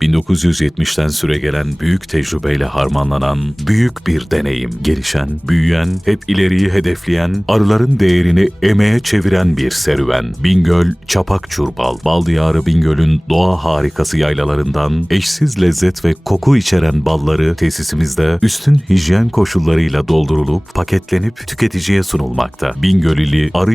1970'ten süregelen büyük tecrübeyle harmanlanan büyük bir deneyim. Gelişen, büyüyen, hep ileriyi hedefleyen, arıların değerini emeğe çeviren bir serüven. Bingöl Çapak Çurbal, Bal Diyarı Bingöl'ün doğa harikası yaylalarından eşsiz lezzet ve koku içeren balları tesisimizde üstün hijyen koşullarıyla doldurulup paketlenip tüketiciye sunulmakta. Bingöl İli Arı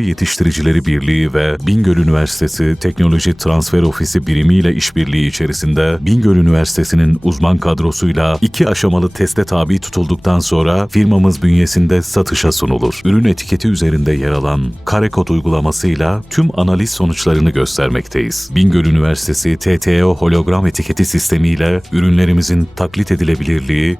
Yetiştiricileri Birliği ve Bingöl Üniversitesi Teknoloji Transfer Ofisi birimiyle işbirliği içerisinde Bingöl Üniversitesi'nin uzman kadrosuyla iki aşamalı teste tabi tutulduktan sonra firmamız bünyesinde satışa sunulur. Ürün etiketi üzerinde yer alan Karekod uygulamasıyla tüm analiz sonuçlarını göstermekteyiz. Bingöl Üniversitesi TTO hologram etiketi sistemiyle ürünlerimizin taklit edilebilirliği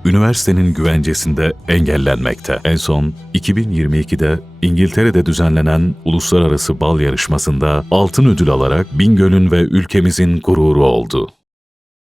üniversitenin güvencesinde engellenmekte. En son 2022'de İngiltere'de düzenlenen uluslararası bal yarışmasında altın ödül alarak Bingöl'ün ve ülkemizin gururu oldu.